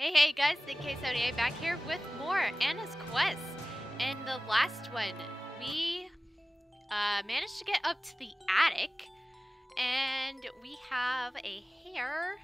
Hey, hey guys, NK78 back here with more Anna's Quest. In the last one, we uh, managed to get up to the attic, and we have a hair.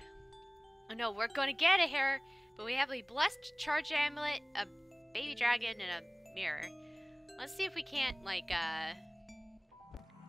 Oh no, we're to get a hair, but we have a blessed charge amulet, a baby dragon, and a mirror. Let's see if we can't, like, uh,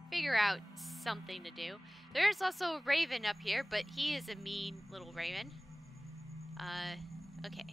figure out something to do. There's also a raven up here, but he is a mean little raven. Uh, okay.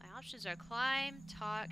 My options are climb, talk.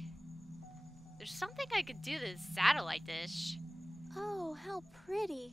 There's something I could do to this satellite dish. Oh, how pretty.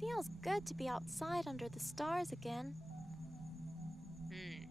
Feels good to be outside under the stars again. Hmm.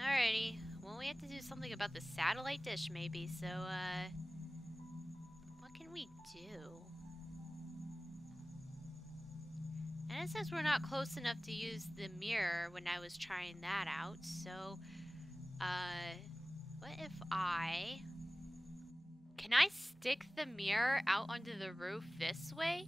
Alrighty. Well, we have to do something about the satellite dish, maybe, so, uh... What can we do? And it says we're not close enough to use the mirror when I was trying that out, so... Uh... What if I... Can I stick the mirror out onto the roof this way?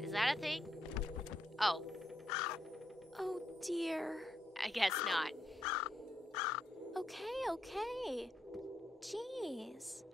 Is that a thing? Oh, Oh dear. I guess not. Okay, okay. Jeez.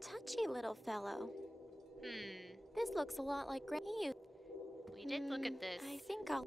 Touchy little fellow. Hmm. This looks a lot like Granny. We did look Hmm, at this. I think I'll.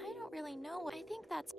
I don't really know. what- I think that's.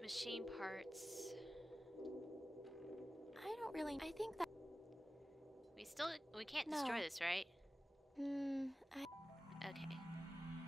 Machine parts. I don't really. I think that. We still we can't destroy this, right? Hmm. I. Okay.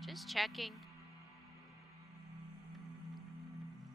Just checking.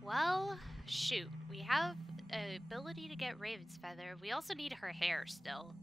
Well, shoot. We have ability to get Raven's Feather. We also need her hair still.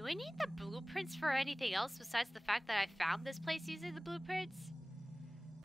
Do we need the blueprints for anything else besides the fact that I found this place using the blueprints?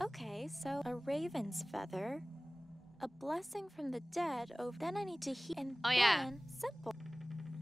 Okay, so a raven's feather, a blessing from the dead. oh, Then I need to heat and Oh, yeah. simple.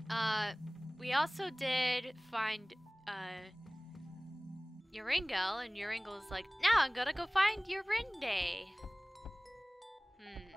Uh, we also did find, uh, Joringel, and Joringel's like, now I'm gonna go find Jorinde. Hmm.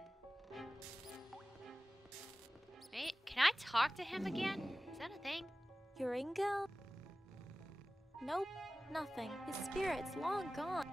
Wait, can I talk to him again? Is that a thing? Joringel? Nope, nothing. His spirit's long gone.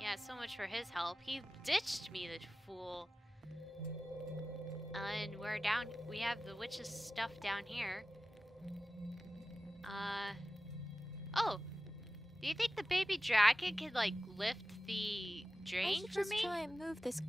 Yeah, so much for his help. He ditched me, the fool. and we're down, we have the witch's stuff down here. Uh, oh, do you think the baby dragon could, like, lift the I drain should for just me? try and move this.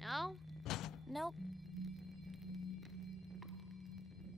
No? Nope.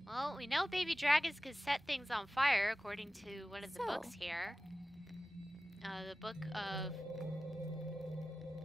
Well, we know baby dragons can set things on fire, according to one of the books here. Uh, the book of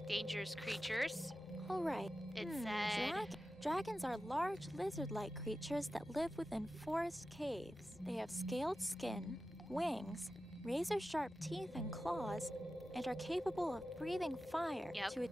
dangerous creatures. All right. It Hmm, said, drag- dragons are large lizard-like creatures that live within forest caves. They have scaled skin, wings, razor-sharp teeth and claws, and are capable of breathing fire Yep. to a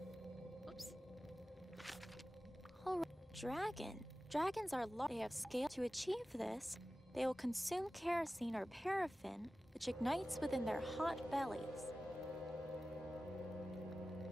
"Oops, All right. Dragon. Dragons are large. They have scale. To achieve this, they will consume kerosene or paraffin, which ignites within their hot bellies.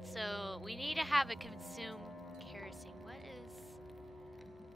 So we need to have it consume kerosene. What is?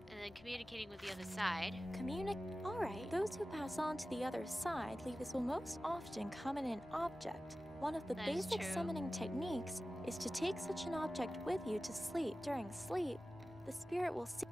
And then communicating with the other side. Communic. All right. Those who pass on to the other side leave this will most often come in an object. One of the That basic summoning techniques is to take such an object with you to sleep. During sleep, the spirit will see.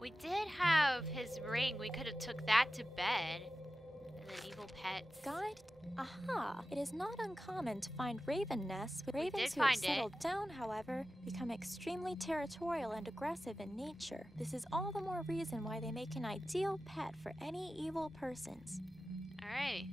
We did have his ring. We could have took that to bed. And then evil pets. Guide? Aha! It is not uncommon to find raven nests. With ravens who have find it. settled down, however, become extremely territorial and aggressive in nature. This is all the more reason why they make an ideal pet for any evil persons. All right.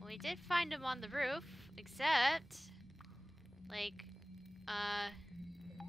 Well, we did find him on the roof, except, like, uh,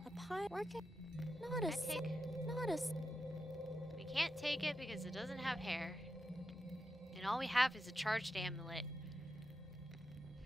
A pie working? Not a take? not a We can't take it because it doesn't have hair. And all we have is a charged amulet.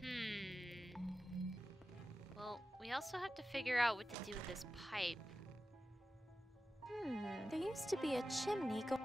Hmm. Well, we also have to figure out what to do with this pipe. Hmm. There used to be a chimney go-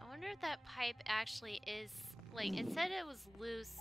I wonder if that pipe actually is, like, it said it was loose.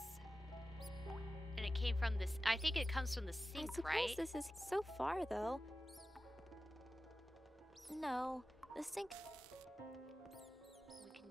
It came from this, I think it comes from the I sink, suppose right? this is so far though. No, The sink. We can.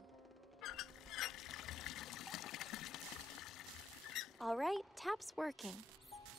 All right, tap's working.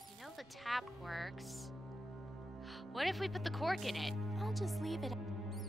You know the tap works. What if we put the cork in it? I'll just leave it.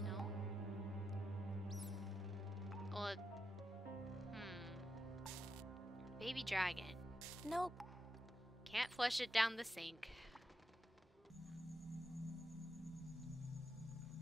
No. Well, hmm. Baby dragon. Nope. Can't flush it down the sink.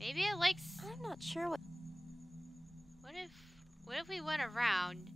Maybe it likes. I'm not sure what. What if. What if we went around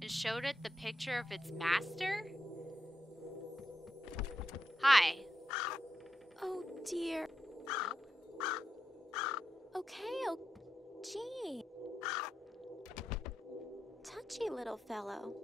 and showed it the picture of its master? Hi. Oh dear. Okay, oh. Gee. Touchy little fellow.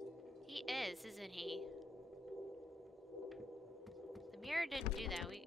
He is, isn't he? The mirror didn't do that. We.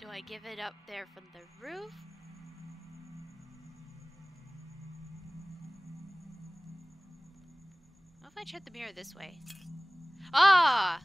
Do I give it up there from the roof? What if I tried the mirror this way? Ah!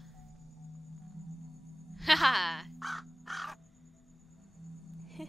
Haha!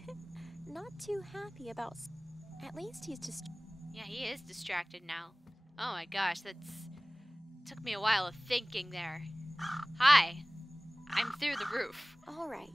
Not too happy about. s- At least he's just. yeah, he is distracted now. Oh my gosh, that's. Took me a while of thinking there. Hi! I'm through the roof. All right.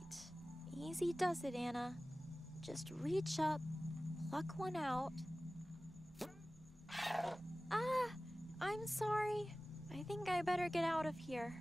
Easy does it, Anna. Just reach up, pluck one out. Ah, I'm sorry. I think I better get out of here.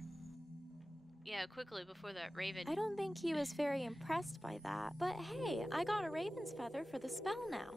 Yeah, quickly before that raven. I don't think he was very impressed by that. But hey, I got a raven's feather for the spell now.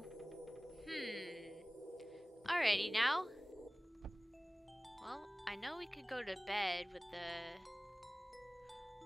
Hmm. Alrighty now. I know we could go to bed with the.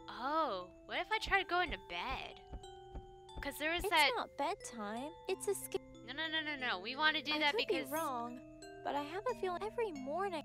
Oh, what if I tried going to bed? Because there is It's that. It's not bedtime. It's a sk- No, no, no, no, no. We want to do I that could because. be wrong, but I have a feeling every morning.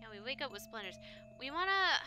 Yeah, we wake up with splinters. We want to.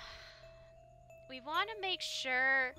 We want to make sure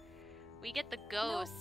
we get the ghost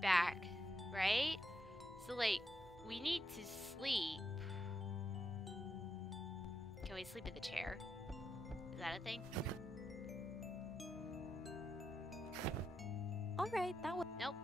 back, right? So, like, we need to sleep. Can we sleep in the chair? Is that a thing? All right, that was. Nope.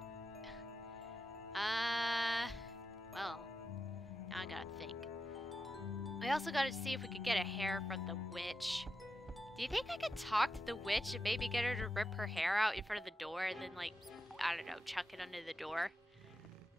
Uh, well, now I gotta think. We also gotta see if we could get a hair from the witch. Do you think I could talk to the witch and maybe get her to rip her hair out in front of the door and then, like, I don't know, chuck it under the door?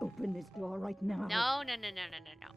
Open this door right now. No, no, no, no, no, no, no.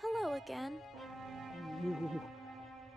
Hello again. You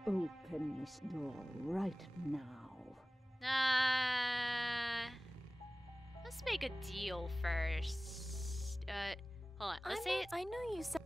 open this door right now. Uh, let's make a deal first. Uh, hold on. I Let's know, say I know you said.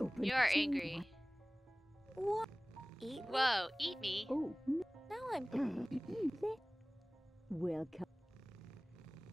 Open you are angry. What? Eat me? Whoa, eat me. Oh, Now I'm. Welcome.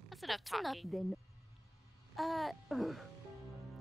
That's enough That's enough. talking. Then, Uh,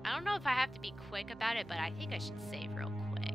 I don't know if I have to be quick about it, but I think I should save real quick.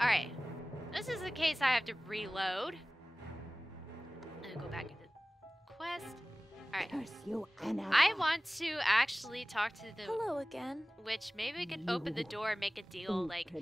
Alright. This is the case I have to reload. And go back into quest. Alright. curse you, Anna. I want to actually talk to the hello again. Which Maybe we could open the door and make a deal. Like,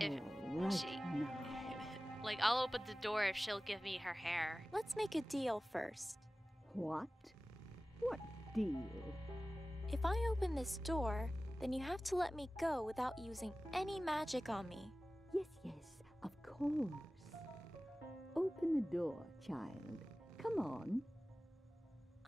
if right she- like I'll open the door if she'll give me her hair. Let's make a deal first. What? What deal? If I open this door, then you have to let me go without using any magic on me. Yes, yes, of course. Open the door, child. Come on.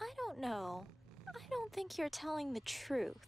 I don't know. I don't think you're telling the truth.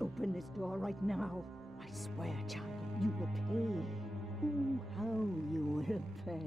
Open this door right now. I swear, child, you will pay. Ooh, how you will pay.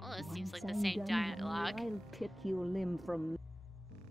Well, this seems like the I'm same done, dialogue. I'll pick your limb from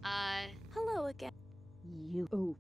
Uh, Hello again. you. Oh,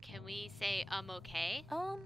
can we say I'm okay? Um,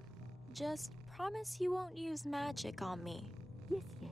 just promise you won't use magic on me. yes, yes,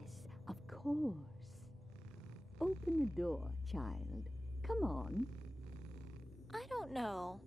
of course. Open the door, child. Come on. I don't know.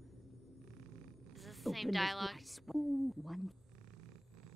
Is this the Open same dialogue? I swear. Ooh, one.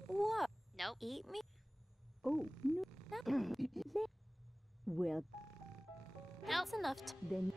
What? Nope. Eat me? Oh, no. well, That's enough. T- then.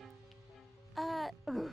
uh, ugh,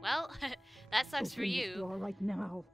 Well, that sucks for open this you. door right now.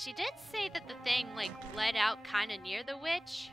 She did say that the thing like bled out kind of near the witch.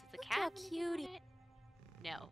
Does the Look cat how have anything on cute it? No.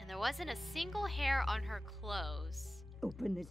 And there wasn't a single hair on her clothes. Open this.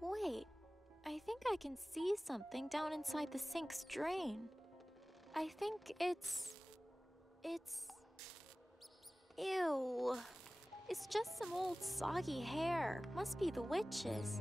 Wait, I think I can see something down inside the sink's drain. I think it's. It's. Ew. It's just some old soggy hair. Must be the witch's.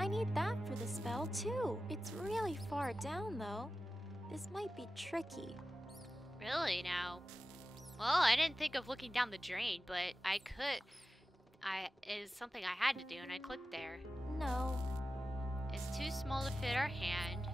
I need that for the spell, too. It's really far down, though. This might be tricky. Really now? Well, I didn't think of looking down the drain, but I could. I it is something I had to do, and I clicked there. No. It's too small to fit our hand.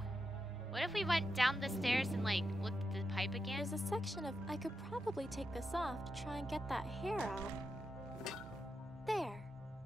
What if we went down the stairs and like looked at the pipe again? There's a section of. I could probably take this off to try and get that hair out.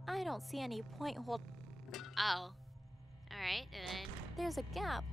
I don't see any point hold. Oh. All right, and then There's a gap.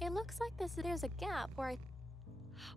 It looks like this. There's a gap where I.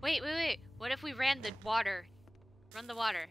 wait, wait, wait. What if we ran the water? Run the water.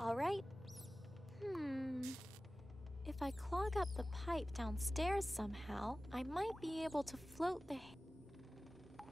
All right. Hmm. If I clog up the pipe downstairs somehow, I might be able to float the.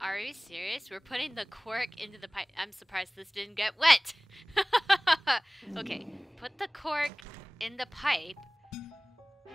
Are you serious? We're putting the cork into the pipe. I'm surprised this didn't get wet. okay, put the cork in the pipe.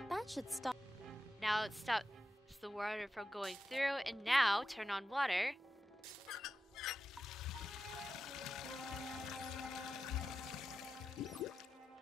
That should stop. Now it stops the water from going through, and now turn on water.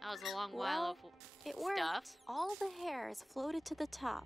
That was a long while Well, of It worked. All the hair is floated to the top.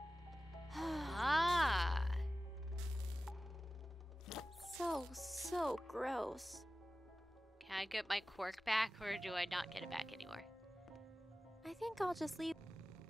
Ah, so, so gross. can I get my quirk back, or do I not get it back anymore? I think I'll just leave.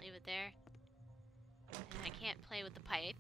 Leave it there. And I can't play with the pipe.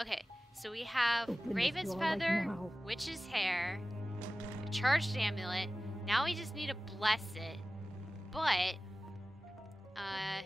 Okay, so we have Open Raven's door right feather, now. Witch's hair, a charged amulet. Now we just need to bless it. But, uh,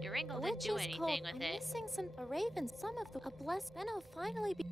Durango didn't do Witch's anything cold. with I'm it. missing some a raven. Some of the a blessed. Then I'll finally be.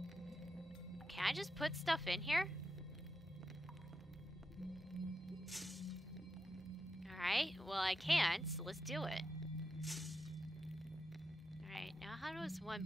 Can I just put stuff in here? Alright, well I can, so let's do it. Alright, now how does one...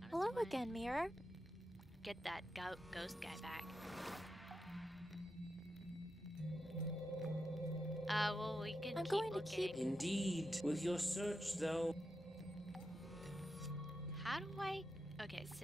how does Hello one again, Mirror. Get that go ghost guy back. Uh, well we can I'm keep going to looking. keep- Indeed. With your search, though,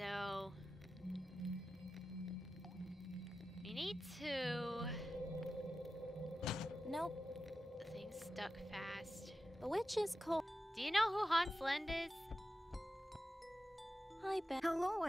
so... We need to... Nope. The thing's stuck fast. The witch is cold. Do you know who Hans Lend is? Hi, Ben. Hello,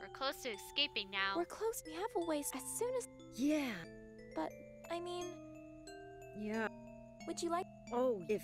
We're close to escaping now. We're close. We have a ways. As soon as. Yeah, But, I mean, yeah. would you like? Oh, if.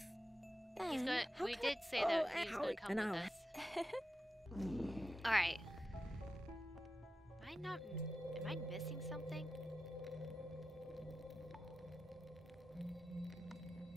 Ben, He's going how we did say Oh, that and he was how- going to come and with us. Alright. Am I not... Am I missing something?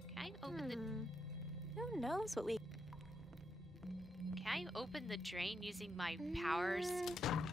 Can I open the... Hmm. Who knows what we? Can I open the drain using my powers? Mm,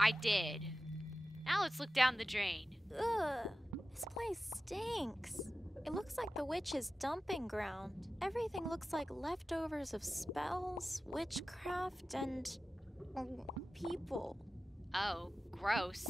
I did. Now let's look down the drain. Ugh. This place stinks. It looks like the witch's dumping ground. Everything looks like leftovers of spells, witchcraft, and people. Oh, gross.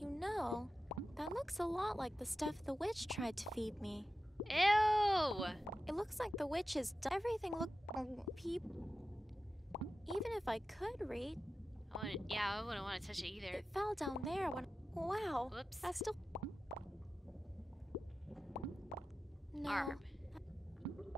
You know, that looks a lot like the stuff the witch tried to feed me. Ew! It looks like the witch's du- everything look people. Even if I could read, I yeah, I wouldn't want to touch it either. it fell down there when. Wow, Whoops. that's still. No, Arm.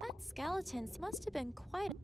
that skeleton must have been quite.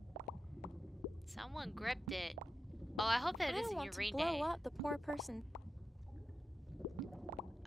Someone gripped it. Oh, I hope that I don't isn't want to Urine. blow up the poor person.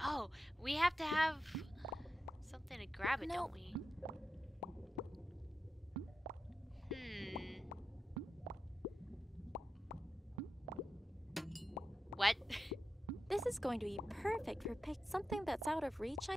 Oh, we have to have something to grab it, No. don't we? Hmm. What? This is going to be perfect for pick something that's out of reach. I,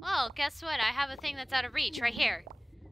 well, guess what? I have a thing that's out of reach right here.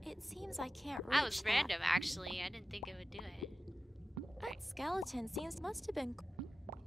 It seems I can't reach. That was that. random, actually. I didn't think it would do it. That right. skeleton seems must have been.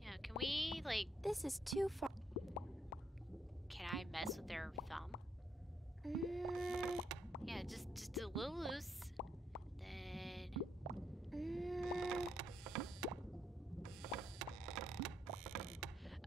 Yeah, can we like? This is too far. Can I mess with their thumb? Mm. Yeah, just just a little loose. Then. Mm.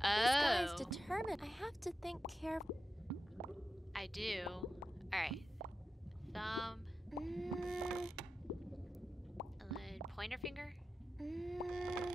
Oh. This guy's determined. I have to think carefully. Do. Alright. Thumb, Mm, and then pointer finger, mm,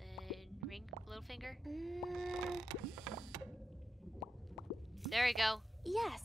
then ring, little finger. mm. There we go. Yes.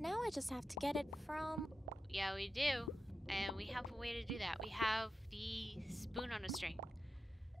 Now I just have to get it from. Yeah, we do. And we have a way to do that. We have the spoon on a string.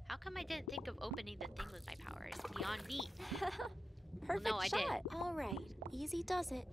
How come I didn't think of opening the thing with my powers? Beyond me. Perfect no, I did. shot. All right, easy does it.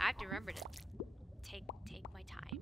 I have to remember to take take my time.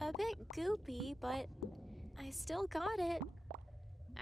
A bit goopy, but I still got it.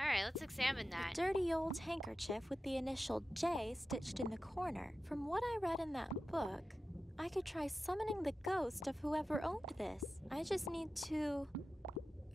Alright, let's examine that. A dirty old handkerchief with the initial J stitched in the corner. From what I read in that book, I could try summoning the ghost of whoever owned this. I just need to,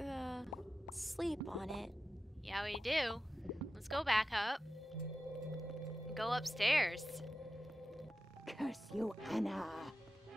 uh, sleep on it. Yeah, we do. Let's go back up. Go upstairs. Curse you, Anna!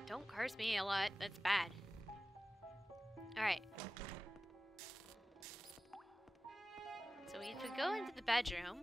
Don't curse me a lot. That's bad. Alright. So we have to go into the bedroom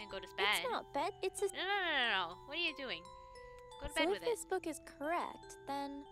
and go to bed. It's not bed. It's a. No, no, no, no, no. What are you doing? Go to So bed with it. If this book is correct, then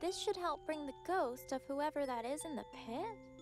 this should help bring the ghost of whoever that is in the pit.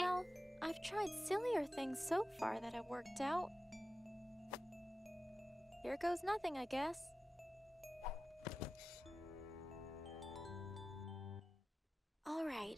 Well, I've tried sillier things so far that have worked out. Here goes nothing, I guess. All right.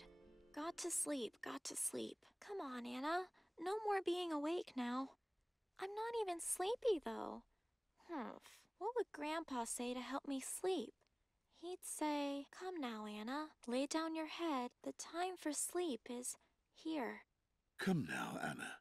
Got to sleep, got to sleep. Come on, Anna. No more being awake now. I'm not even sleepy, though. Humph. What would Grandpa say to help me sleep? He'd say, Come now, Anna. Lay down your head. The time for sleep is here. Come now, Anna.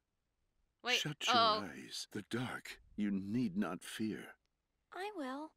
Wait. Shut your oh. eyes. The dark. You need not fear. I will.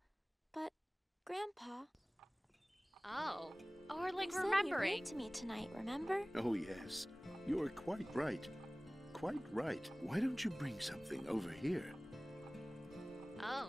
But, Grandpa, Oh. Oh, we're like you said you'd remembering. to me tonight, remember? Oh, yes. You are quite right. Quite right. Why don't you bring something over here? Oh.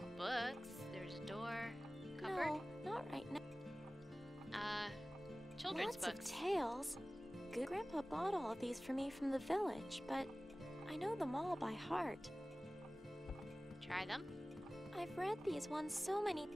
There's books. There's a door. Cupboard. No, not right now. Uh. Children's Lots books. of tales. Good Grandpa bought all of these for me from the village, but I know them all by heart. Try them. I've read these ones so many.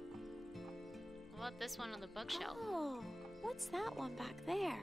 What about this one on the bookshelf? Oh, what's that one back there?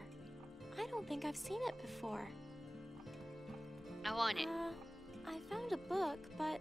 I don't think I've seen it before. I want it. Uh, I found a book, but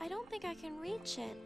I don't think I can reach it.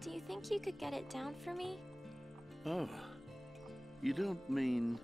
Do you think you could get it down for me? Oh. You don't mean.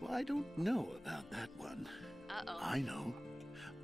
Well, I don't know about that one. Uh oh. I know.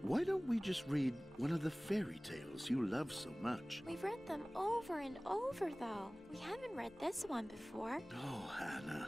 Why don't we just read one of the fairy tales you love so much? We've read them over and over, though. We haven't read this one before. Oh, Hannah.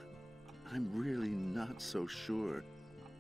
I'm really not so sure.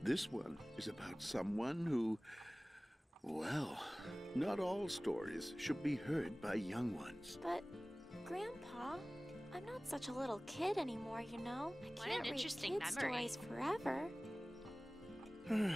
This one is about someone who. Well, not all stories should be heard by young ones. But, Grandpa, I'm not such a little kid anymore, you know? I What an can't read interesting kid memory. stories forever.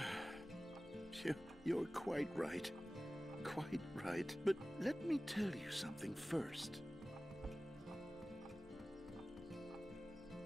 You're quite right. Quite right. But let me tell you something first.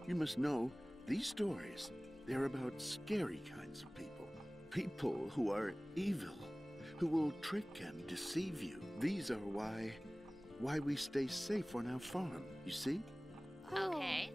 You must know, these stories, they're about scary kinds of people. People who are evil, who will trick and deceive you. These are why why we stay safe on our farm, you see? Oh, Okay.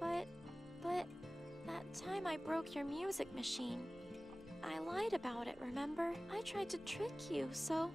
But, but, that time I broke your music machine. I lied about it, remember? I tried to trick you, so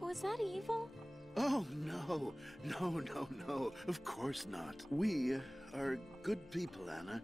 was that evil? Oh, no. No, no, no. Of course not. We uh, are good people, Anna.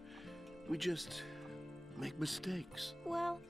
We just make mistakes. Well,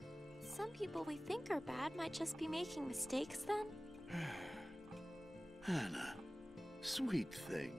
some people we think are bad might just be making mistakes then. Anna, sweet thing.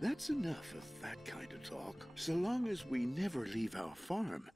That's enough of that kind of talk. So long as we never leave our farm,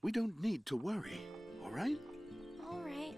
we don't need to worry, all right? All right.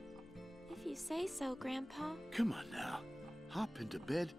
If you say so, Grandpa. Come on now. Hop into bed,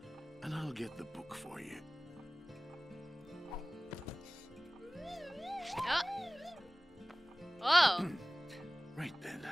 and I'll get the book for you. Oh. Whoa. Oh. Right then.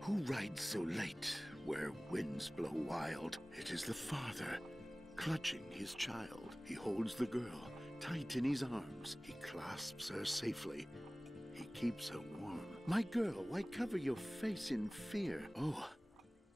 Who rides so late where winds blow wild? It is the father, clutching his child. He holds the girl tight in his arms. He clasps her safely. he keeps her warm. My girl, why cover your face in fear? Oh,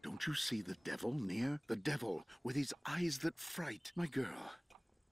don't you see the devil near? The devil with his eyes that fright. My girl,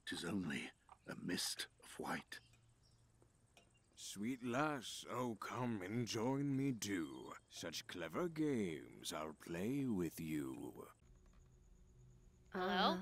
'tis only a mist of white. Sweet lass, oh come and join me too. Such clever games I'll play with you. Hello? Uh,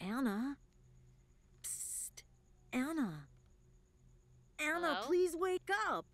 Anna? Psst. Anna. Anna, Hello? please wake up.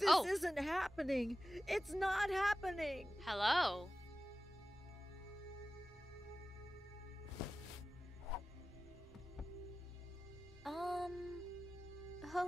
This Oh. isn't happening. It's not happening. Hello.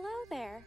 Hello there.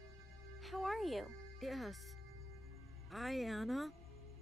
How are you? Yes. Hi, Anna.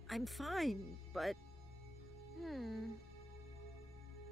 I'm fine, but Hmm.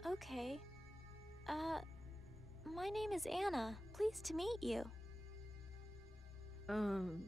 Okay. Uh, my name is Anna. Pleased to meet you. um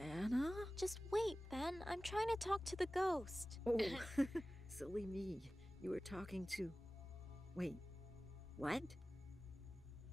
Anna? Just wait, Ben. I'm trying to talk to the ghost. Oh, silly me. You were talking to Wait. What?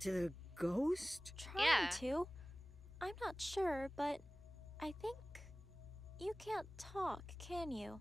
To the ghost? Trying Yeah. to. I'm not sure, but I think you can't talk, can you?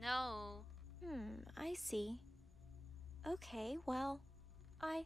No. Hmm, I see. Okay, well, I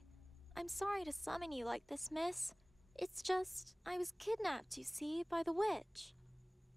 I'm sorry to summon you like this, miss. It's just I was kidnapped, you see, by the witch.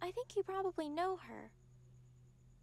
I think you probably know her.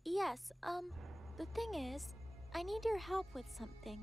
Yes, um, the thing is, I need your help with something.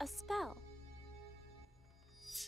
A spell.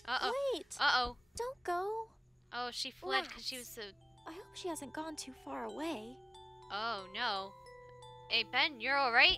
Uh oh. Wait! Uh oh. Don't go! Oh, she fled because she was so. I hope she hasn't gone too far away. Oh no. Hey Ben, you're all right.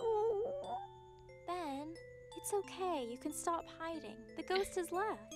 Oh. Ben, it's okay. You can stop hiding. The ghost has left.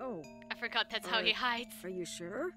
Oh, I forgot that's how he hides. Are you sure?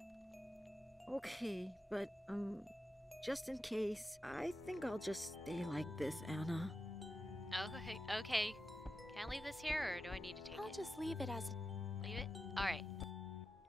Okay, but um just in case, I think I'll just stay like this, Anna. Okay. Okay. Can I leave this here, or do I need to take it? I'll just leave it as Leave it. All right.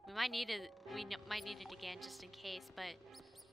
We might need it. We might need it again just in case, but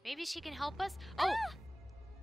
maybe she can help us. Oh,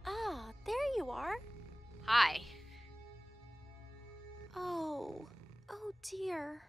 Ah, there you are. hi. Oh, oh dear.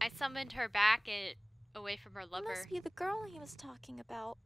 I summoned her back and away from her It lover. must be the girl he was talking about.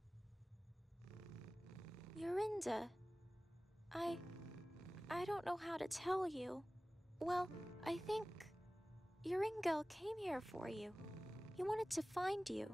Jorinde. I. I don't know how to tell you. Well, I think. Joringel came here for you. He wanted to find you.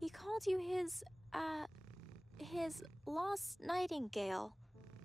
He called you his, uh. his lost nightingale,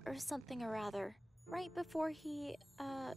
or something or other, right before he, uh.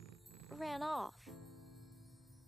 ran off.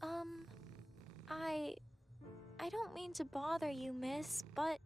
Um. I. I don't mean to bother you, miss, but,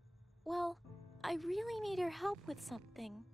well, I really need your help with something.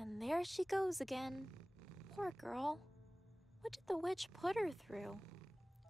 And there she goes again. Poor girl. What did the witch put her through?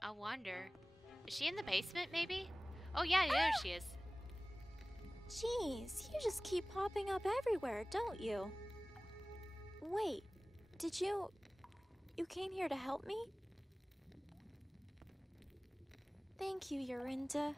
I wonder. Is she in the basement, maybe? Oh yeah, yeah, there she is. Jeez, you just keep popping up everywhere, don't you? Wait, did you. You came here to help me? Thank you, Jorinde.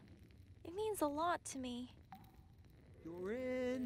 It means a lot to me. You're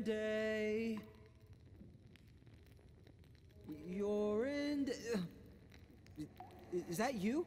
in day. You're in. d- I- Is that you?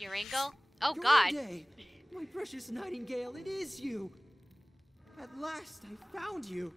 Joringel? Oh You're god. Day. My precious nightingale, it is you. At last, I found you.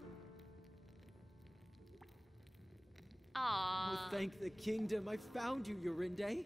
Aww. Oh, thank the kingdom, I found you, Jorinde.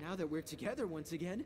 Now that we're together once again,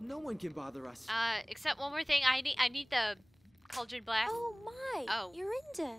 no one can bother us. Uh, except one more thing. I need I need the cauldron blast. Oh my! Oh. Jorinde!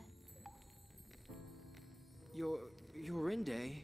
Your Jorinde.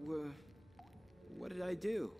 Wha- What did I do?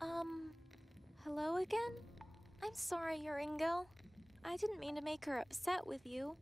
Um, hello again? I'm sorry, Joringel. I didn't mean to make her upset with you.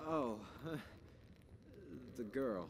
Oh, the girl.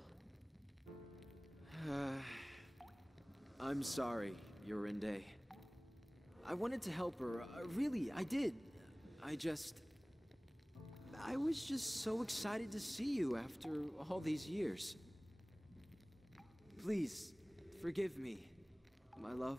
Uh, I'm sorry, Jorinde. I wanted to help her. Uh, really, I did. I just. I was just so excited to see you after all these years. Please, forgive me, my love.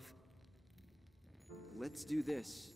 Let's do this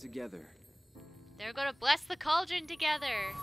together. They're gonna bless the cauldron together.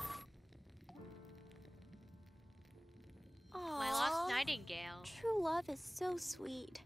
My lost nightingale. True love is so sweet.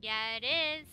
Yeah, it is.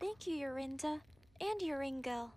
Thank you, Jorinde. And Joringel.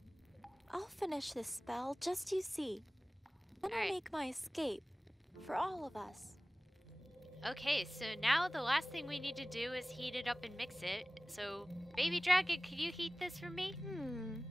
I'll finish this spell, just you see. Then I'll Alright. make my escape. For all of us. Okay, so now the last thing we need to do is heat it up and mix it. So, baby dragon, could you heat this for me? Hmm.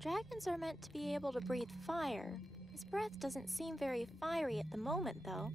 Dragons are meant to be able to breathe fire. His breath doesn't seem very fiery at the moment, though.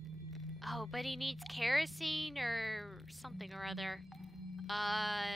Oh, but he needs kerosene or something or other. Uh,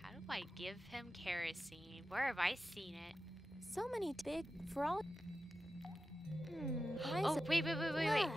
how do I give him kerosene? Where have I seen it? So many big for all. Oh, wait, wait, wait, wait, wait.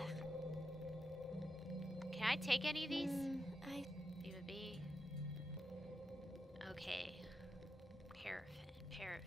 Can I take any of these? Hmm, I be. Okay. Paraffin, paraffin.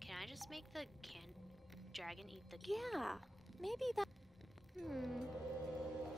Can I just make the can dragon eat the can? Yeah, maybe that. Hmm.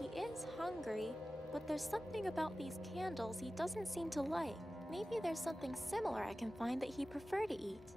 He is hungry, but there's something about these candles he doesn't seem to like. Maybe there's something similar I can find that he prefer to eat.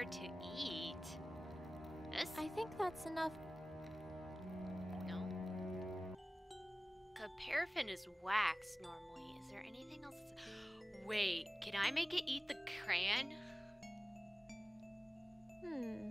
Prefer to eat? This? I think that's enough. No. Paraffin is wax normally. Is there anything else? Wait, can I make it eat the crayon? Hmm.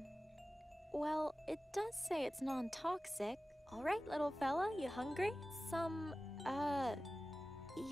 Well, it does say it's non-toxic. All right, little fella, you hungry? Some, uh,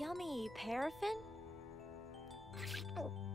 yummy paraffin?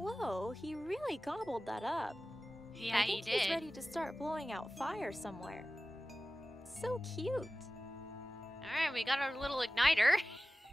Whoa, he really gobbled that up. Yeah, I he think did. he's ready to start blowing out fire somewhere. So cute. Alright, we got our little igniter.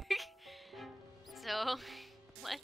so, let's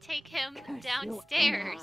take him downstairs.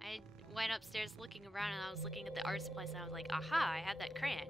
I went upstairs looking around and I was looking at the art supplies and I was like, aha, I have that crayon.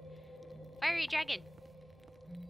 Fiery dragon.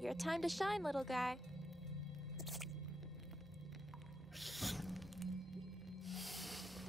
Your time to shine, little guy.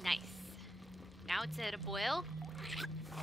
Nice. Now it's at a boil,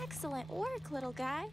Excellent work, little guy.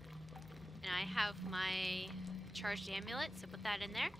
and I have my charged amulet, so put that in there.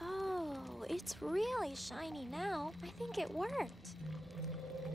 Oh, it's really shiny now. I think it worked.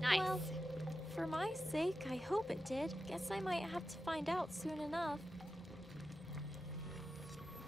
Nice. Well, for my sake, I hope it did. Guess I might have to find out soon enough.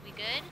we good,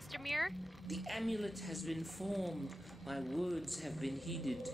Mr. Mirror? The amulet has been formed. My words have been heeded.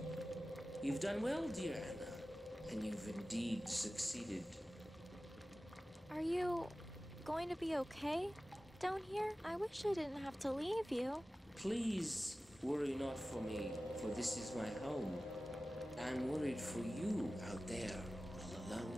You've done well, dear Anna, and you've indeed succeeded. Are you going to be okay down here? I wish I didn't have to leave you. Please worry not for me, for this is my home. I'm worried for you out there, all alone.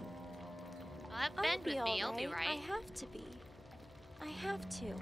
I'll have I'll Ben be with me, I'll be alright. I have to be. I have to.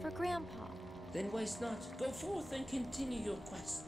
For Grandpa. Then waste not. Go forth and continue your quest.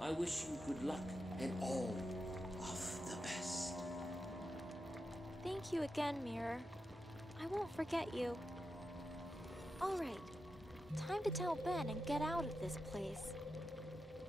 I wish you good luck and all of the best. Thank you again, Mirror. I won't forget you. Alright. Time to tell Ben and get out of this place.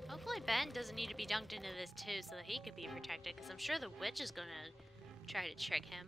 Hopefully Ben doesn't need to be dunked into this too so that he could be protected, because I'm sure the witch is gonna try to trick him.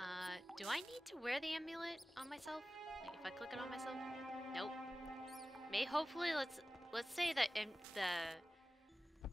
Uh, do I need to wear the amulet on myself? Like if I click it on myself? Nope. May hopefully let's let's say that in the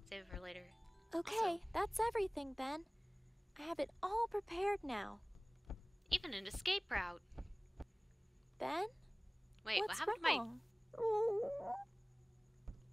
save for later. Okay, that's everything, Ben. I have it all prepared now. Even an escape route. Ben? Wait, what's what happened to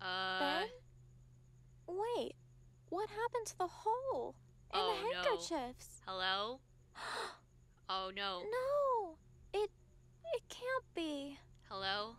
my uh Ben? Wait, what happened to the hole? And Oh, the no. handkerchiefs? hello? Oh no. No, it it can't be. Hello?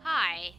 Hi.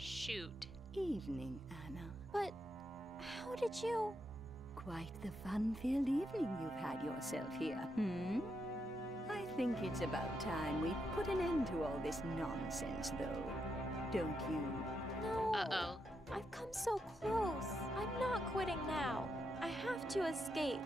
Shoot. Evening, Anna. But how did you? Quite the fun-filled evening you've had yourself here, hmm? I think it's about time we put an end to all this nonsense, though. Don't you? No. Uh oh. I've come so close. I'm not quitting now. I have to escape.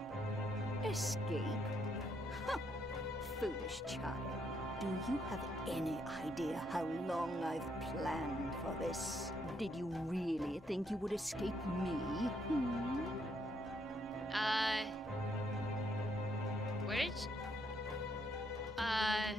Escape? Huh. Foolish child. Do you have any idea how long I've planned for this? Did you really think you would escape me? Hmm? Uh. Where did. You... Uh.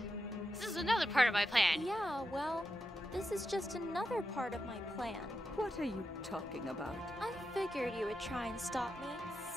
This is another part of my plan. Yeah, well, this is just another part of my plan. What are you talking about? I figured you would try and stop me,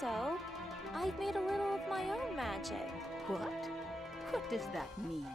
so I've made a little of my own magic. What? What does that mean?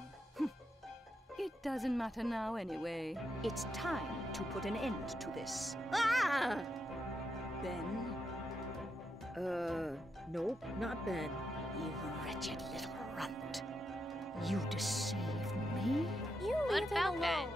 It doesn't matter now anyway. It's time to put an end to this. Ah! Ben, Uh, nope, not Ben. you wretched little runt. You deceived me? You What leave him about Ben?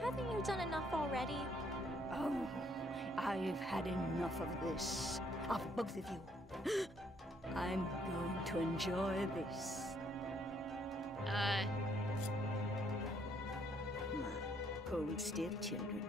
Haven't you done enough already? Oh, I've had enough of this. Of both of you. I'm going to enjoy this. Uh, My cold still children,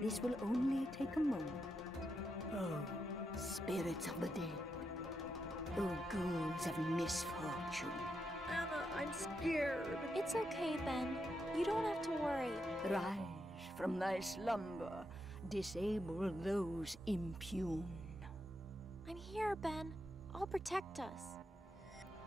this will only take a moment. Oh, spirits of the dead. Oh, ghouls of misfortune. Anna, I'm scared. It's okay, Ben. You don't have to worry. Rise from thy slumber. Disable those impune. I'm here, Ben. I'll protect us.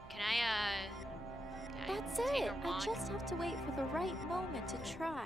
can I, uh... can That's take it. I just have to wait for the right moment to try.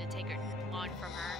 To take her wand from her.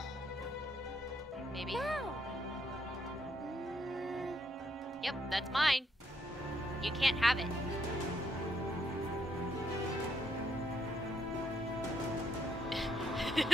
Maybe? Now! Yep, that's mine. You can't have it.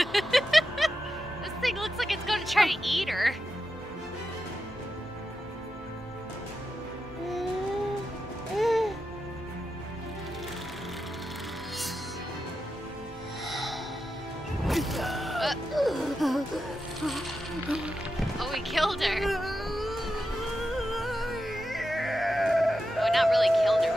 this thing looks like it's going to try to eat her.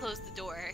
Close the door.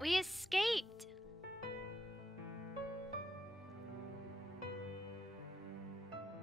We escaped.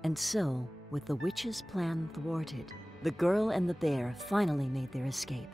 And so, with the witch's plan thwarted, the girl and the bear finally made their escape.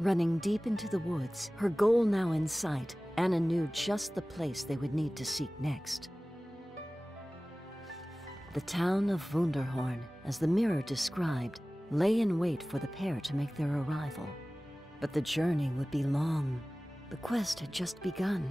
Running deep into the woods, her goal now in sight, Anna knew just the place they would need to seek next. The town of Wunderhorn, as the mirror described, lay in wait for the pair to make their arrival. But the journey would be long. The quest had just begun,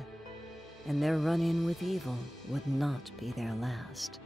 and their run in with evil would not be their last.